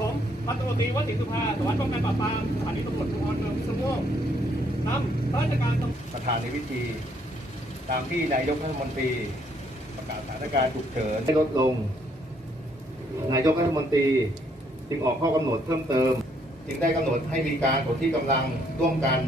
ผมพันตำรวจตรีวสินทร์สุภาสารวัตรป้องกันปราบปรามสถานีตำรวจภูธรเมืองพิษณุโลกนำราชการประธานในพิธี ตามที่นายกรัฐมนตรี ประกาศสถานการณ์ฉุกเฉินให้ลดลง นายกรัฐมนตรีจึงออกข้อกำหนดเพิ่มเติม จึงได้กำหนดให้มีการสนที่กำลังร่วมกัน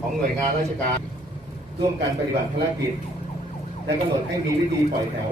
ของหน่วยงานราชการ ร่วมกันปฏิบัติภารกิจและกำหนดให้มีวิธีปล่อยแถว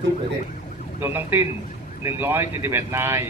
ชุดเด็กรวมทั้งสิ้น 171 นาย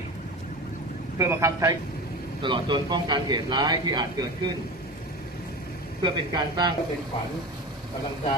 พื่อบังคับใช้ตลอดจนป้องกันเหตุร้ายที่อาจเกิดขึ้น เพื่อเป็นการสร้างและเป็นขวัญกำลังใจ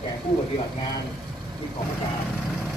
แก่ผู้ปฏิบัติงานที่ของประกาศ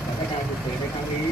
สถานการณ์ฉุกเฉินในครั้งนี้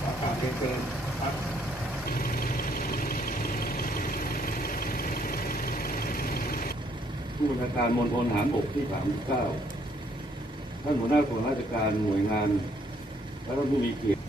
ขอกราบเรียนเชิญครับผู้บัญชาการมณฑลฐานบกที่ 39 ท่านหัวหน้าส่วนราชการหน่วยงานและท่านผู้มีเกียรติ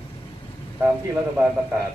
ตามที่รัฐบาลประกาศ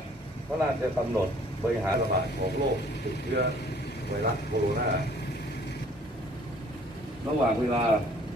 พระราชกำหนดบริหารระบาดของโรคติดเชื้อไวรัสโคโรนาระหว่างเวลา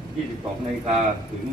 22นาฬิกาถึง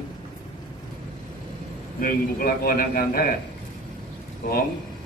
1. บุคลากรทางการแพทย์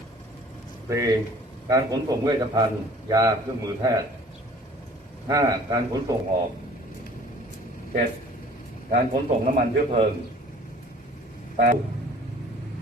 2. เปการขนส่งเวชภัณฑ์ ยาเครื่องมือแพทย์ห้าการขนส่งออกเจ็ดการขนส่งน้ำมันเชื้อเพลิงแปด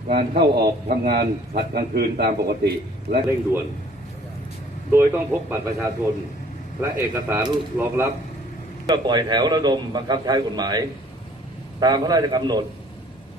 การเข้าออกทำงานผัดกลางคืนตามปกติ และเร่งด่วน โดยต้องพกบัตรประชาชน และเอกสารรองรับเพื่อปล่อยแถวระดมบังคับใช้กฎหมาย ตามพระราชกำหนด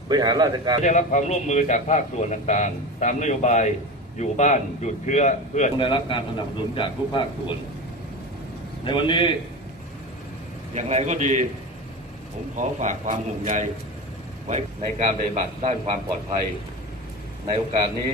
บริหารราชการได้รับความร่วมมือจากภาคส่วนต่างๆ ตามนโยบายอยู่บ้านหยุดเชื้อเพื่อได้รับการสนับสนุนจากทุกภาคส่วน ในวันนี้อย่างไรก็ดี ผมขอฝากความห่วงใย ว้ในการปฏิบัติด้านความปลอดภัย ในโอกาสนี้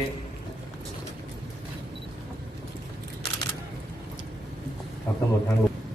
ครับตำรวจทางหลวง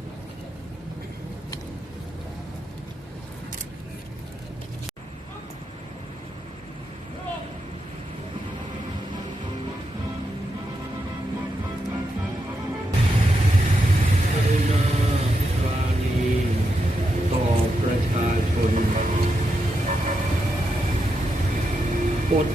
อด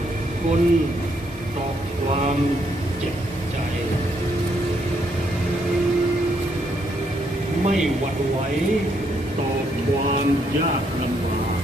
ทนต่อความเจ็บใจ ไม่หวั่นไหวต่อความยากลำบาก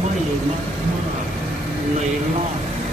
ไม่มักมากในลาภ